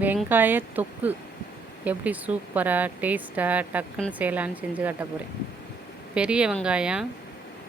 வெங்காய தொக்கு. எப்படி சூப்பராக டேஸ்ட்டாக டக்குன்னு செய்யலான்னு செஞ்சு காட்ட போகிறேன் பெரிய வெங்காயம்.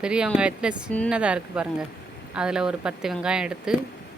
பெரிய வெங்காயத்தில் சின்னதாக இருக்குது பாருங்கள் அதில் ஒரு பத்து வெங்காயம் எடுத்து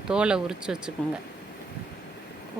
தோலை உரித்து வச்சுக்கோங்க.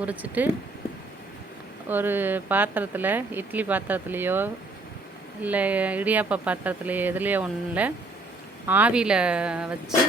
உரிச்சிட்டு ஒரு பாத்திரத்தில் இட்லி பாத்திரத்துலேயோ இல்லை இடியாப்ப பாத்திரத்துலையோ எதுலேயோ ஒன்றில் ஆவியில் வச்சு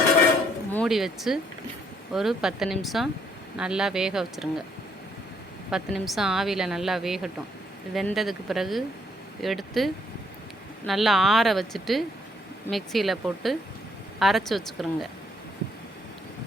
மூடி வச்சு ஒரு பத்து நிமிஷம் நல்லா வேக வச்சுருங்க. பத்து நிமிஷம் ஆவியில் நல்லா வேகட்டும். வெந்ததுக்கு பிறகு எடுத்து நல்லா ஆற வச்சுட்டு மிக்சியில் போட்டு அரைச்சி வச்சுக்கிறோங்க.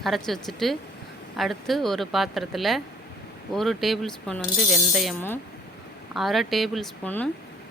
அரைச்சி வச்சுட்டு அடுத்து ஒரு பாத்திரத்தில் ஒரு டேபிள் ஸ்பூன் வந்து வெந்தயமும் அரை டேபிள் ஸ்பூனு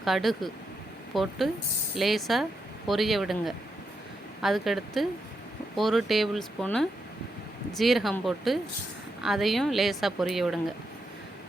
கடுகு போட்டு லேசாக பொரிய விடுங்க. அதுக்கடுத்து ஒரு டேபிள் ஸ்பூனு ஜீரகம் போட்டு அதையும் லேசாக பொரிய விடுங்க.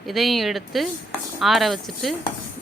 இதையும் எடுத்து ஆற வச்சுட்டு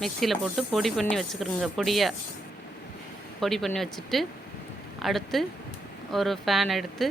மிக்சியில் போட்டு பொடி பண்ணி வச்சுக்கிறோங்க. பொடியாக பொடி பண்ணி வச்சுட்டு அடுத்து ஒரு ஃபேன் எடுத்து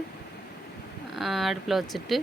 அடுப்பில் வச்சுட்டு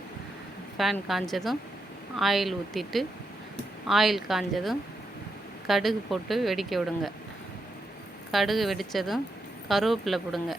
ஃபேன் காஞ்சதும் ஆயில் ஊற்றிட்டு ஆயில் காஞ்சதும் கடுகு போட்டு வெடிக்க விடுங்க. கடுகு வெடித்ததும் கருவேப்பிலை போடுங்க.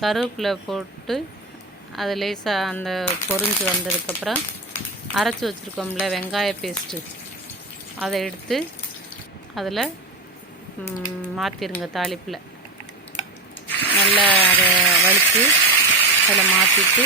கருவேப்பிலை போட்டு அது லேசாக அந்த பொரிஞ்சு வந்ததுக்கப்புறம் அரைச்சி வச்சுருக்கோம்ல வெங்காய பேஸ்ட்டு அதை எடுத்து அதில் மாற்றிருங்க தாளிப்பில். நல்லா அதை வலித்து அதில் மாற்றிட்டு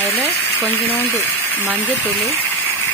அதில் கொஞ்சோண்டு மஞ்சத்தூள்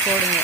போடுங்க.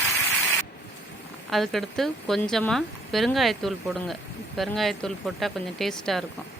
அதுக்கடுத்து கொஞ்சமாக பெருங்காயத்தூள் போடுங்க. பெருங்காயத்தூள் போட்டால் கொஞ்சம் டேஸ்ட்டாக இருக்கும்.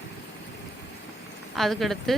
அதுக்கடுத்து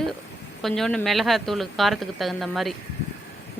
கொஞ்சோண்டு மிளகாத்தூள் காரத்துக்கு தகுந்த மாதிரி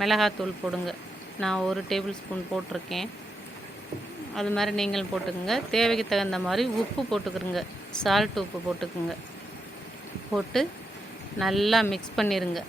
மிளகாத்தூள் போடுங்க. நான் ஒரு டேபிள் ஸ்பூன் போட்டிருக்கேன். அது மாதிரி நீங்களும் போட்டுக்கோங்க. தேவைக்கு தகுந்த மாதிரி உப்பு போட்டுக்கிறோங்க சால்ட் உப்பு போட்டுக்குங்க. போட்டு நல்லா மிக்ஸ் பண்ணிடுங்க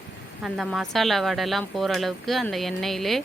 அந்த மசாலா வடைலாம் போகிற அளவுக்கு அந்த எண்ணெயிலே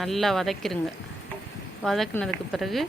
நல்லா வதக்கிடுங்க வதக்குனதுக்கு பிறகு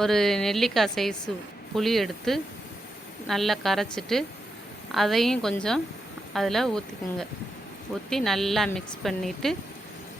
ஒரு நெல்லிக்காய் சைஸு புளி எடுத்து நல்லா கரைச்சிட்டு அதையும் கொஞ்சம் அதில் ஊற்றிக்குங்க ஊற்றி நல்லா மிக்ஸ் பண்ணிவிட்டு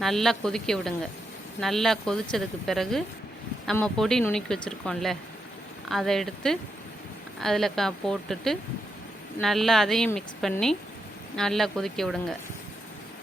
நல்லா கொதிக்க விடுங்க. நல்லா கொதித்ததுக்கு பிறகு நம்ம பொடி நுணுக்கி வச்சுருக்கோம்ல அதை எடுத்து அதில் க போட்டுட்டு நல்லா அதையும் மிக்ஸ் பண்ணி நல்லா கொதிக்க விடுங்க.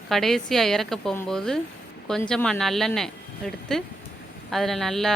கடைசியாக இறக்க போகும்போது கொஞ்சமாக நல்லெண்ணெய் எடுத்து அதில் நல்லா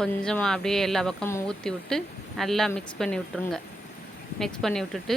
கொஞ்சமாக அப்படியே எல்லா பக்கமும் ஊற்றி விட்டு நல்லா மிக்ஸ் பண்ணி விட்ருங்க மிக்ஸ் பண்ணி விட்டுட்டு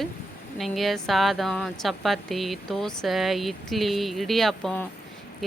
நீங்கள் சாதம் சப்பாத்தி தோசை இட்லி இடியாப்பம்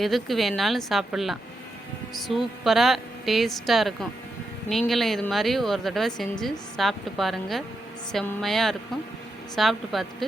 எதுக்கு வேணாலும் சாப்பிட்லாம். சூப்பராக டேஸ்ட்டாக இருக்கும். நீங்களும் இது மாதிரி ஒரு தடவை செஞ்சு சாப்பிட்டு பாருங்கள் செம்மையாக இருக்கும். சாப்பிட்டு பார்த்துட்டு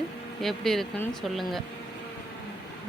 எப்படி இருக்குன்னு சொல்லுங்கள்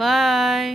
பாய்.